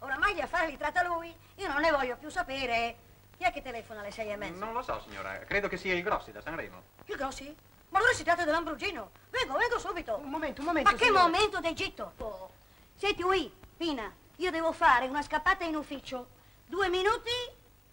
Oramai gli affari li tratta lui, io non ne voglio più sapere. Chi è che telefona alle sei e mezza? Non lo so, signora. Credo che sia il Grossi da Sanremo. Il Grossi? Ma allora si tratta dell'Ambrugino. Vengo, vengo subito. Un momento, un momento. Ma che signora. momento d'Egitto? Oh. Senti, Ui, Pina, io devo fare una scappata in ufficio. Due minuti,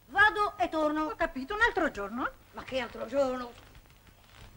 vado e torno. Ho capito, un altro giorno. Ma che altro giorno?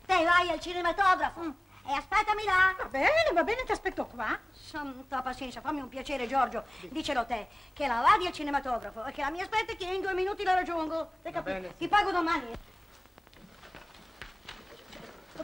Te vai al cinematografo e aspettami là. Va bene, va bene, ti aspetto qua. Santa pazienza, fammi un piacere, Giorgio. Dicelo te, che la vadi al cinematografo e che la mia aspetti che in due minuti la raggiungo. Hai capito? bene, Ti pago domani.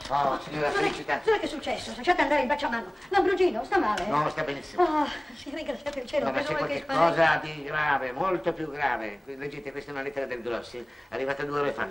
Oh, signora Cos'è- Felicità. Cos'è che è successo? Lasciate andare il bacio a mano. L'Ambrugino sta male? No, sta benissimo. Ah, sì, ringraziate il cielo. No, ma c'è qualche spari. cosa di grave, molto più grave. Leggete, questa è una lettera del Grossi, è arrivata due ore fa.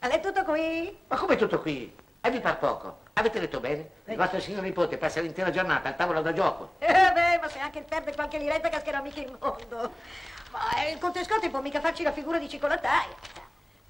È tutto qui? Ma come tutto qui? E vi par poco? Avete letto bene? Il vostro signor nipote passa l'intera giornata al tavolo da gioco. Eh beh, ma se anche perde qualche liretta cascherà mica il mondo. Ma eh, il Conte Scotti può mica farci la figura di cioccolataio.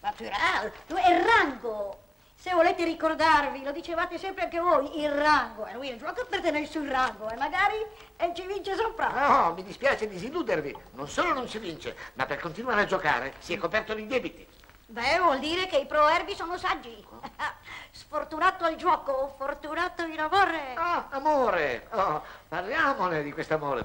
Natural, è il rango. Se volete ricordarvi, lo dicevate sempre anche voi, il rango. E lui il gioco pertene sul rango e magari eh, ci vince sopra. No, mi dispiace disilludervi. Non solo non si vince, ma per continuare a giocare si è coperto di debiti. Beh, vuol dire che i proverbi sono saggi. Sfortunato al gioco, fortunato in amore. Ah, amore! Oh, parliamone di quest'amore.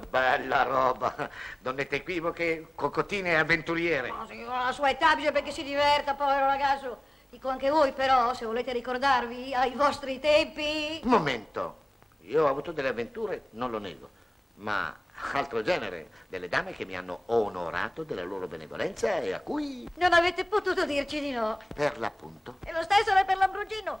Bella roba. Donnette equivoche, cocottine e avventuriere. Ma sì, alla sua età bisogna perché si diverta, povero ragazzo. Dico anche voi però, se volete ricordarvi, ai vostri tempi... Un momento. Io ho avuto delle avventure, non lo nego, ma altro genere, delle dame che mi hanno onorato della loro benevolenza e a cui, Non avete potuto dirci di no. per l'appunto, E lo stesso è per l'Ambrugino.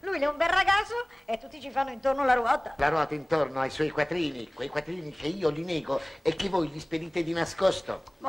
Lui è un bel ragazzo e tutti ci fanno intorno la ruota. la ruota intorno ai suoi quattrini, quei quattrini che io li nego e che voi gli spedite di nascosto. Ma